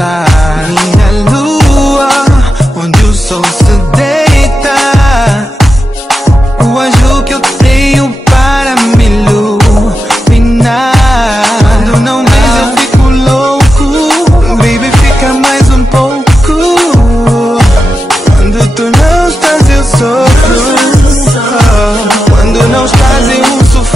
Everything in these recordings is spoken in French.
passar.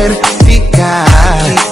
querer ficar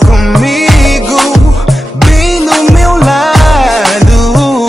comigo, bem do meu lado.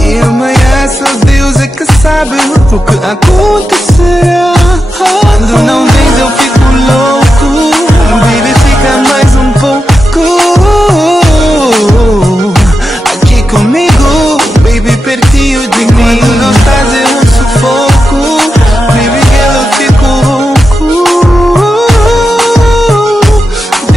E amanhã só Deus é que sabe o que aconteceu.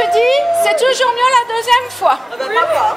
je dis, c'est toujours mieux la deuxième fois. Ah ben, papa.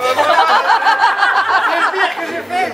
c'est le pire que j'ai fait.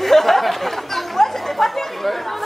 ouais, c'était pas terrible. Ouais.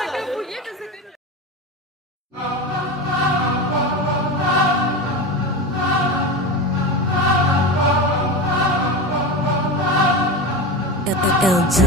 LG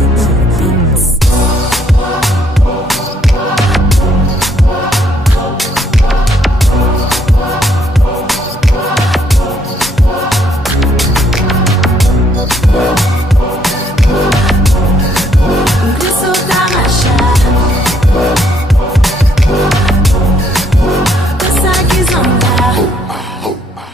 Beats.